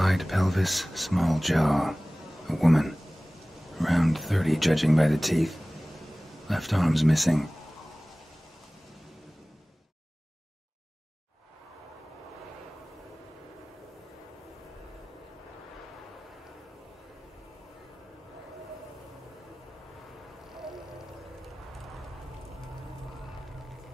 Wide pelvis, small jaw. A woman. Around 30, judging by the teeth. Left arm's missing.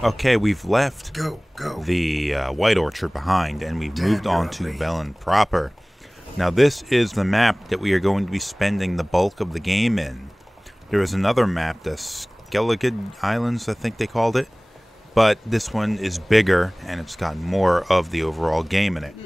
Okay, we've left Go, go. the uh, White Orchard behind, and we've Damn, moved on to. Velen proper. Now, this is the map that we are going to be spending the bulk of the game in. There is another map, the Skellige Islands, I think they called it, but this one is bigger and it's got more of the overall game in it.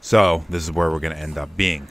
So, this is where we're going to end up being.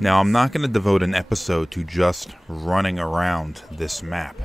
Now, I'm not going to devote an episode to just running around this map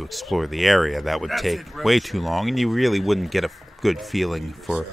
to explore the area. That would take way too long, and you really wouldn't get a good feeling for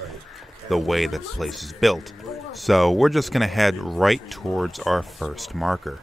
the way that the place is built. So, we're just going to head right towards our first marker.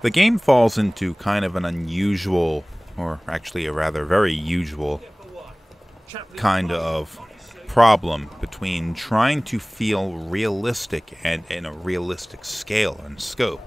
The game falls into kind of an unusual, or actually a rather very usual, kind of problem between trying to feel realistic and in a realistic scale and scope,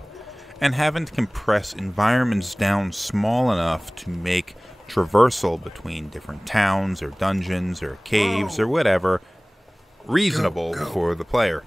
and having to compress environments down small enough to make traversal between different towns or dungeons or caves or whatever reasonable Go, go. for the player.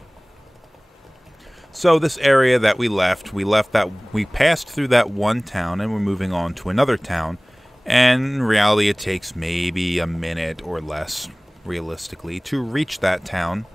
So this area that we left, we left that we passed through that one town and we're moving on to another town. And in reality it takes maybe a minute or less realistically to reach that town.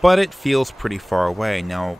But it feels pretty far away. Now,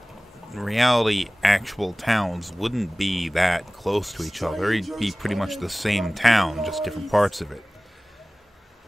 in reality, actual towns wouldn't be that close to each other. It'd be pretty much the same town, just different parts of it.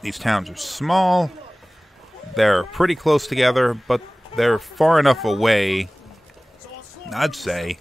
These towns are small, they're pretty close together, but they're far enough away, I'd say,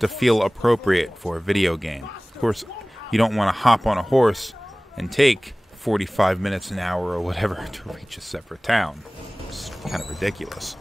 to feel appropriate for a video game. Of course, you don't want to hop on a horse and take 45 minutes an hour or whatever to reach a separate town. It's kind of ridiculous.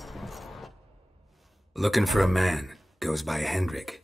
Looking for a man. Goes by Hendrik.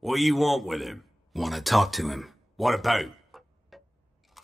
What do you want with him? Want to talk to him. What about?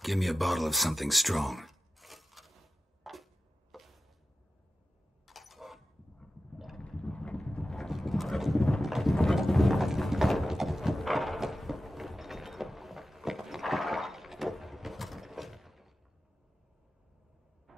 Give me a bottle of something strong.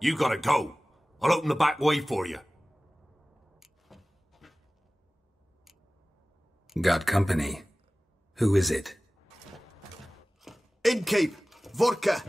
You gotta go. I'll open the back way for you. Got company. Who is it? Inkeep, vodka.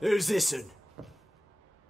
Who's this'n?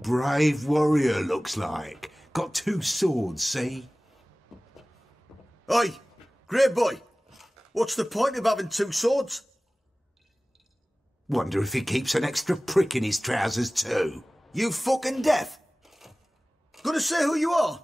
Brave warrior, looks like. Got two swords, see? Oi, great boy. What's the point of having two swords? Wonder if he keeps an extra prick in his trousers, too. You fucking deaf. Gonna say who you are?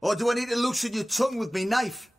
Or do I need to loosen your tongue with me knife?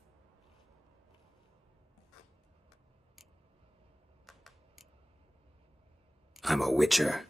I'm a witcher.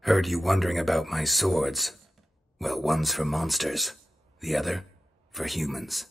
Heard you wondering about my swords. Well, one's for monsters, the other for humans.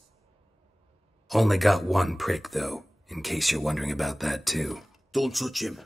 Only got one prick, though, in case you're wondering about that, too. Don't touch him.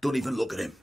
Don't even look at him.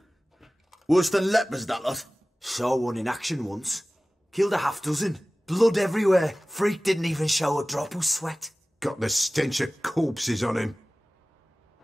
Worse than lepers, that lot. Saw one in action once. Killed a half dozen. Blood everywhere. Freak didn't even show a drop of sweat. Got the stench of corpses on him.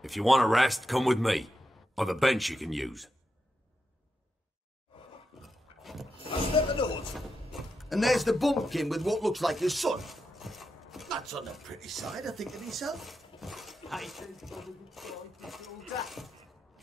If you want a rest, come with me. Or the bench you can use. I step the nose. And there's the bumpkin with what looks like his son. That's on the pretty side, I think to myself.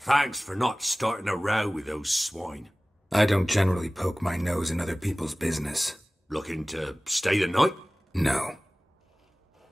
Thanks for not starting a row with those swine. I don't generally poke my nose in other people's business. Looking to stay the night? No.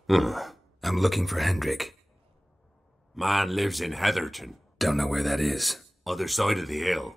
Hmm. I'm looking for Hendrik. Man lives in Heatherton, Don't know where that is. other side of the hill.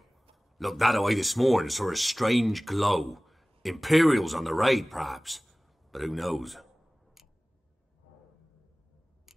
Looked that away this morning, saw a strange glow. Imperials on the raid, perhaps. But who knows?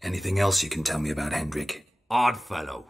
Anything else you can tell me about Hendrik? Odd fellow.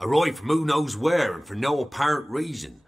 Arrived from who knows where and for no apparent reason.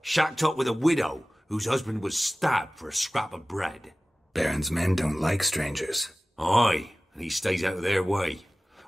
Shacked up with a widow whose husband was stabbed for a scrap of bread. Baron's men don't like strangers. Aye, and he stays out of their way.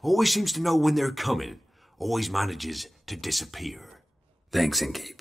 Always seems to know when they're coming. Always manages to disappear. Thanks, Inkeep.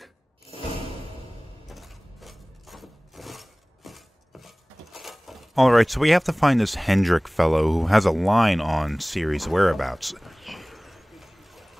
All right, so we have to find this Hendrik fellow who has a line on Ciri's whereabouts.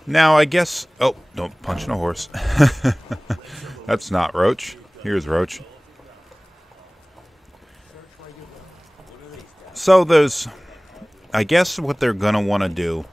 Now, I guess. Oh, don't punch in a horse. That's not Roach. Here's Roach. So there's. I guess what they're going to want to do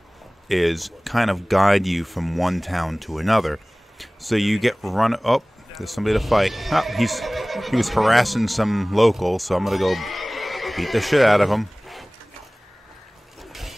is kind of guide you from one town to another. So you get run. Oh, there's somebody to fight. Oh, he's he was harassing some local, so I'm gonna go beat the shit out of him.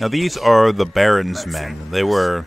Now these are the Baron's men. They were,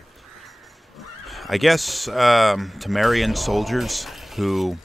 I guess, um, Temerian soldiers who,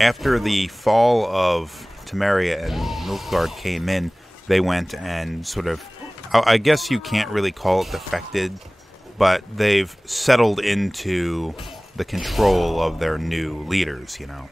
after the fall of Temeria and Nilfgaard came in, they went and sort of, I guess you can't really call it defected, but they've settled into the control of their new leaders, you know.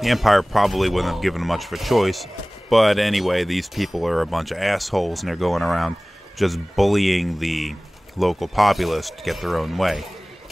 The Empire probably wouldn't have given them much of a choice, but anyway, these people are a bunch of assholes and they're going around just bullying the local populace to get their own way.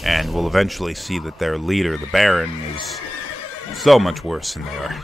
And we'll eventually see that their leader, the Baron, is so much worse than they are.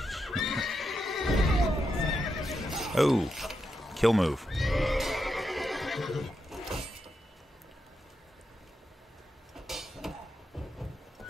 oh, kill move.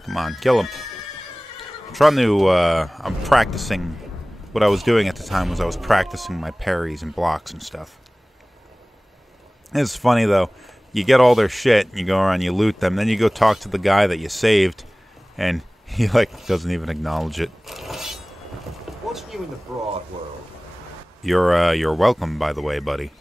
Come on, kill him. I'm trying to, uh, I'm practicing. What I was doing at the time was I was practicing my parries and blocks and stuff. It's funny though. You get all their shit, and you go around, you loot them, then you go talk to the guy that you saved, and he like doesn't even acknowledge it. What's new in the broad world? You're uh, you're welcome, by the way, buddy.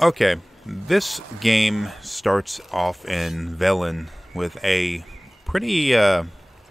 Okay, this game starts off in Velen with a pretty uh,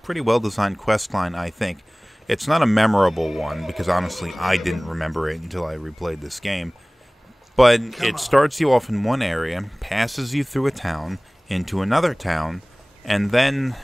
pretty well designed quest line, I think. It's not a memorable one because honestly, I didn't remember it until I replayed this game. But it starts you off in one area, passes you through a town into another town, and then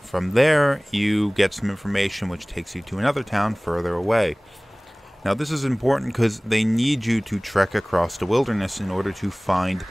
from there you get some information which takes you to another town further away. Now, this is important because they need you to trek across the wilderness in order to find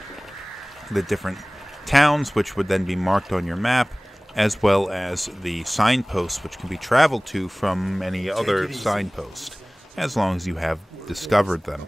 the different towns, which would then be marked on your map, as well as the signposts, which can be traveled to from any other signpost, as long as you have discovered them.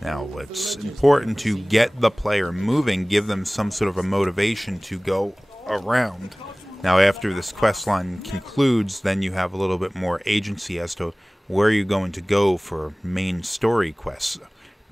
Now, it's important to get the player moving, give them some sort of a motivation to go around. Now, after this quest line concludes, then you have a little bit more agency as to where you're going to go for main story quests.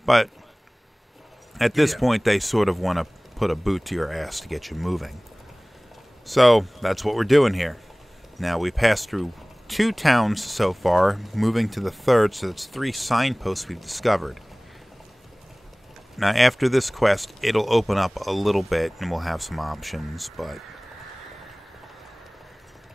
But at this point, they sort of want to put a boot to your ass to get you moving. So that's what we're doing here. Now we passed through two towns so far, moving to the third, so it's three signposts we've discovered. Now after this quest, it'll open up a little bit and we'll have some options, but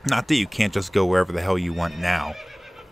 not that you can't just go wherever the hell you want now.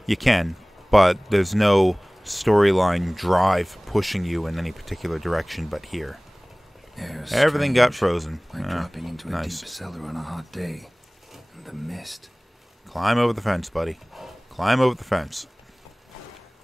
You can, but there's no storyline drive pushing you in any particular direction but here. Everything got frozen. Like Ah, dropping into a nice. deep cellar on a hot day. And the mist. Climb over the fence, buddy. Climb over the fence.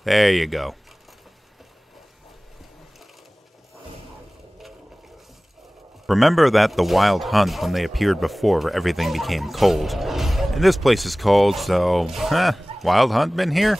There you go. Remember that the wild hunt when they appeared before everything became cold. And this place is cold, so, huh, wild hunt been here?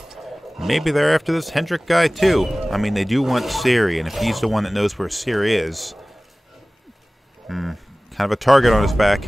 Maybe they're after this Hendrik guy too. I mean, they do want Ciri, and if he's the one that knows where Ciri is, hmm, kind of a target on his back.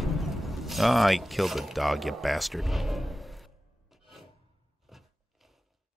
Ah, he killed the dog, you bastard.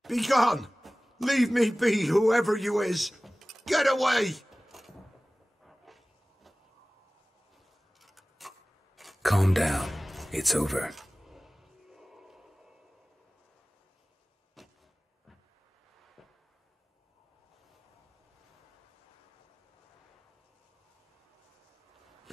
Be gone! Leave me be, whoever you is! Get away! Calm down. It's over.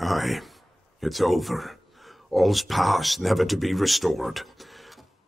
Aye, it's over. All's past, never to be restored.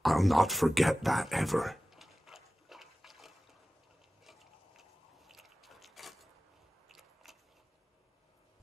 I'll not forget that ever.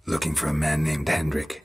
Looking for a man named Hendrik,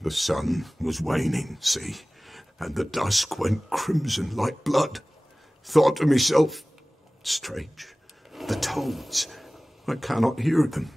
The sun was waning, see, and the dusk went crimson like blood. Thought to myself, strange, the toads, I cannot hear them.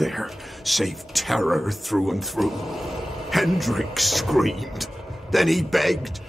There, save terror through and through. Hendrik screamed. Then he begged.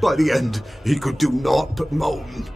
By the end, he could do naught but moan.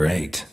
Great.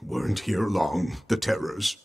Weren't here long, the terrors.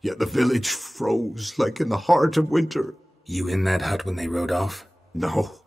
Yet the village froze like in the heart of winter. You in that hut when they rode off? No,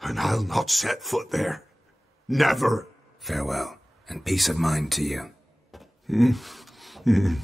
and I'll not set foot there. Never. Farewell, and peace of mind to you. Hmm, hmm.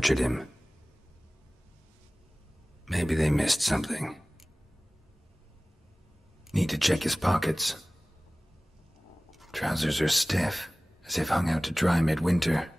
Tortured him. Maybe they missed something. Need to check his pockets. Trousers are stiff, as if hung out to dry midwinter.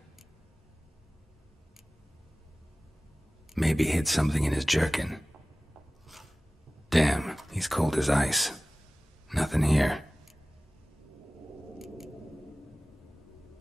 Maybe hid something in his jerkin. Damn, he's cold as ice. Nothing here.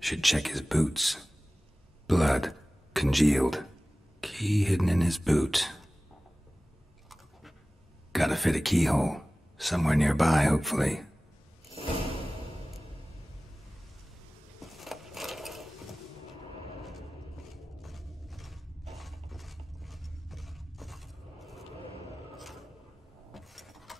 Should check his boots. Blood, congealed. Key hidden in his boot. Gotta fit a keyhole. Somewhere nearby, hopefully.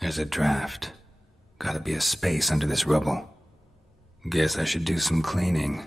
There's a draft. Gotta be a space under this rubble. Guess I should do some cleaning.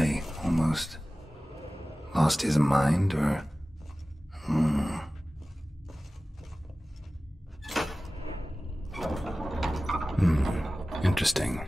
Display, almost. Lost his mind, or. Hmm. Hmm. Interesting.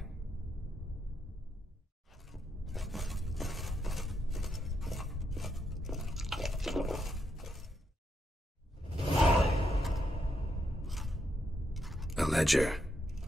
A ledger.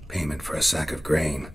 Payment for a sack of grain.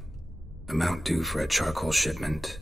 Amount due for a charcoal shipment.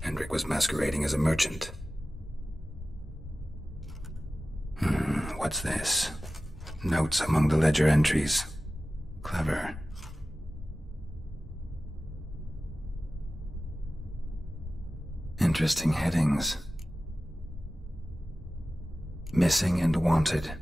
Hendrik was masquerading as a merchant. Hmm, what's this? Notes among the ledger entries. Clever. Interesting headings. Missing and wanted.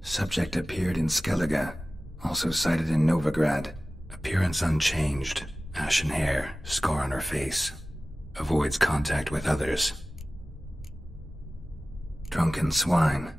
Subject appeared in Skellige, also sighted in Novigrad. Appearance unchanged. Ashen hair, scar on her face. Avoids contact with others. Drunken swine.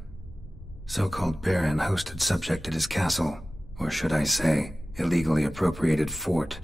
So-called Baron hosted subject at his castle, or should I say, illegally appropriated fort.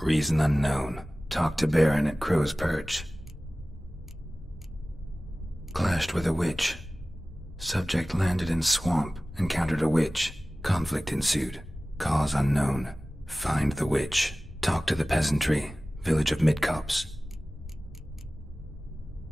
Reason unknown. Talked to Baron at Crow's Perch. Clashed with a witch. Subject landed in swamp, encountered a witch. Conflict ensued. Cause unknown. Find the witch. Talk to the peasantry. Village of Midcopse.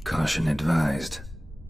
Caution advised.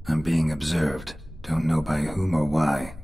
I'm being observed. Don't know by whom or why.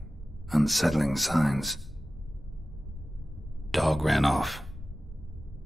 Unsettling signs. Dog ran off.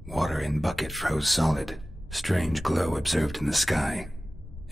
Water in bucket froze solid. Strange glow observed in the sky.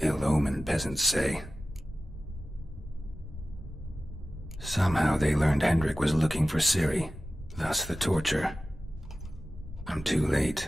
Ill omen, peasants say. Somehow they learned Hendrik was looking for Ciri, thus the torture. I'm too late.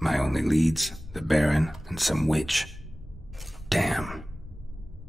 My only leads, the Baron and some witch. Damn.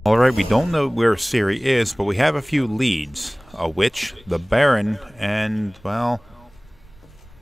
Alright, we don't know where Ciri is, but we have a few leads. A witch, the Baron, and, well,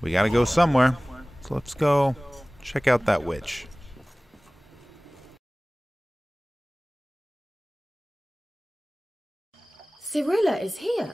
we gotta go somewhere. So let's go check out that witch. Cirilla is here.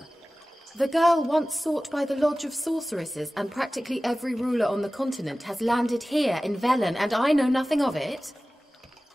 The girl once sought by the Lodge of Sorceresses, and practically every ruler on the continent has landed here in Velen, and I know nothing of it.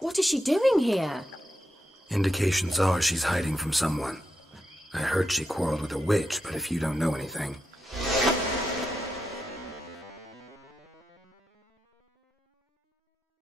What is she doing here? Indications are she's hiding from someone. I heard she quarreled with a witch, but if you don't know anything,